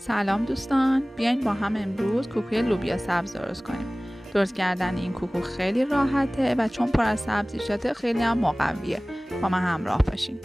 سلام دوستان. بیاین با هم امروز کوکوی لوبیا سبز درست کنیم. درست کردن این کوکو خیلی راحته و چون پر از سبزیجاته خیلی هم مقویه. با من همراه باشین.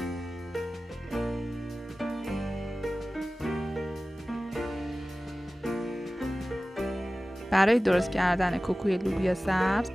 برای درست کردن کوکوی لوبیا سبز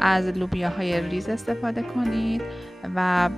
از لوبیاهای ریز استفاده کنید و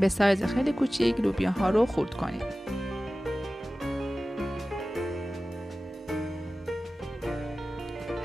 به سایز خیلی کوچیک لوبیاها رو خورد کنید.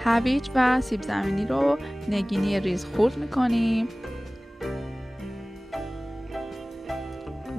هویج و سیب زمینی رو نگینی ریز خورد می‌کنیم.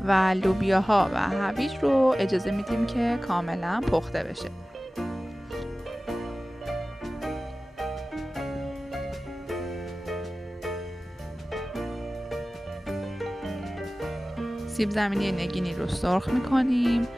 و لوبیاها و هویج رو اجازه میدیم که کاملا پخته بشه. سیب زمینی نگینی رو سرخ می‌کنیم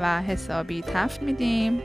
و حسابی تفت میدیم.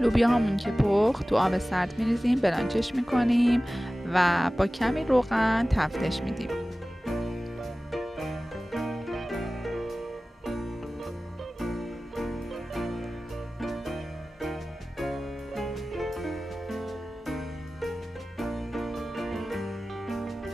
لوبیا همون که پخت تو آب سرد میریزیم بلانچش می‌کنیم و با کمی روغن تفتش میدیم.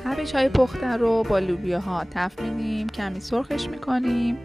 هویج های پخته رو با لوبیا ها تفت میدیم کمی سرخش می‌کنیم.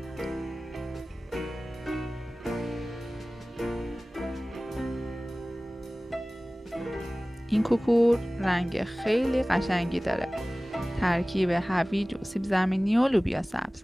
این کوکور رنگ خیلی قشنگی داره. ترکیب هویج و سیب زمینی و لوبیا سبز.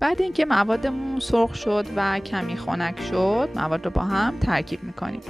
بعد اینکه موادمون سرخ شد و کمی خنک شد مواد رو با هم ترکیب می‌کنیم.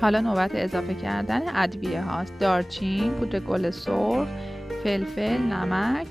حالا نوبت اضافه کردن ادویه هاست. دارچین پودر گل سرخ فلفل نمک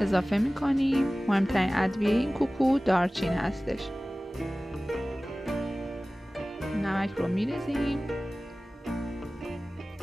اضافه می‌کنیم. مهمترین ادویه این کوکو دارچین هستش. نمک رو میریزیم.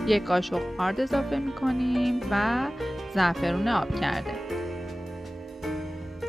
یک قاشق آرد اضافه می‌کنیم و زعفرون آب کرده.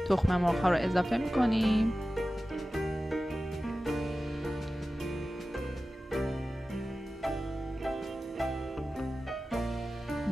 تخم مرغ ها رو اضافه می‌کنیم.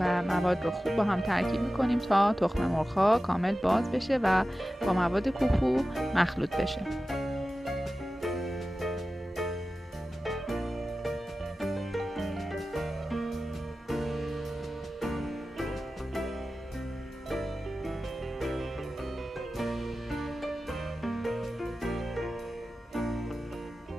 و مواد رو خوب با هم ترکیب می‌کنیم تا تخم مرغ ها کامل باز بشه و با مواد کوکو مخلوط بشه.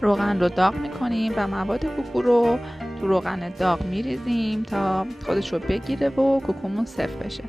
روغن رو داغ می‌کنیم و مواد کوکو رو تو روغن داغ میریزیم تا خودش رو بگیره و کوکومون صف بشه.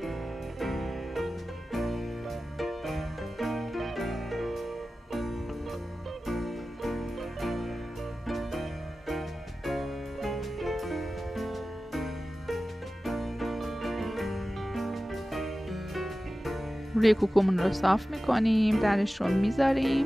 روی کوکومون رو صاف می‌کنیم درش رو می‌ذاریم.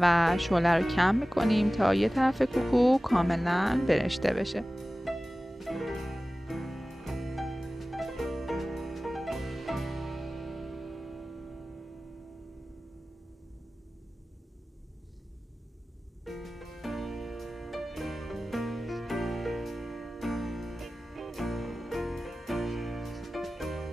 و شعله رو کم می‌کنیم تا یه طرف کوکو کاملا برشته بشه.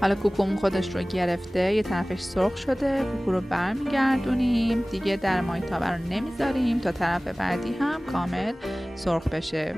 حالا کوکومون خودش رو گرفته یه طرفش سرخ شده کوکو رو برمیگردونیم دیگه در مایتابه رو نمی‌ذاریم تا طرف بعدی هم کامل سرخ بشه.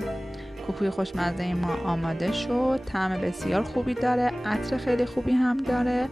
کوکوی خوشمزه ما آماده شد طعم بسیار خوبی داره عطر خیلی خوبی هم داره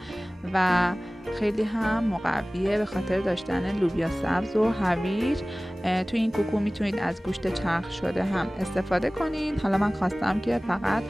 و خیلی هم مقویه به خاطر داشتن لوبیا سبز و هویج. تو این کوکو می‌تونید از گوشت چرخ شده هم استفاده کنید حالا من خواستم که فقط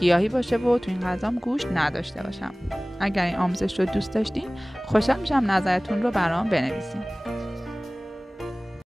گیاهی باشه و تو این غذام گوشت نداشته باشم. اگر این آموزش رو دوست داشتین خوشم میشم نظرتون رو برام بنویسید